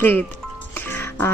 Привіт!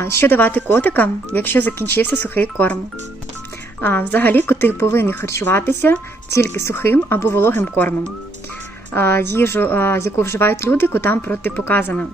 Що давати котикам, якщо закінчився сухий корм? Взагалі коти повинні харчуватися тільки сухим або вологим кормом. Їжу, яку вживають люди, котам протипоказано.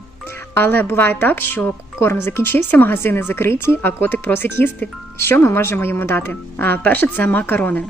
Але буває так, що корм закінчився, магазини закриті, а котик просить їсти. Що ми можемо йому дати? Перше це макарони.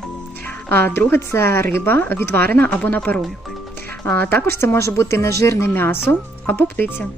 Друге це риба, відварена або на пару. Також це може бути нежирне м'ясо або птиця.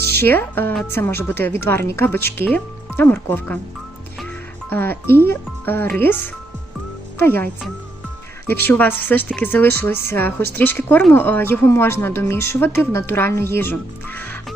Ще е, це може бути відварені кабачки та морковка. Е, І е, рис та яйця. Якщо у вас все ж таки залишилось е, хоч трішки корму, його можна домішувати в натуральну їжу.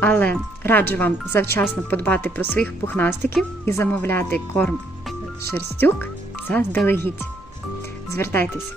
Але раджу вам завчасно подбати про своїх пухнастиків і замовляти корм шерстюк заздалегідь. Звертайтесь.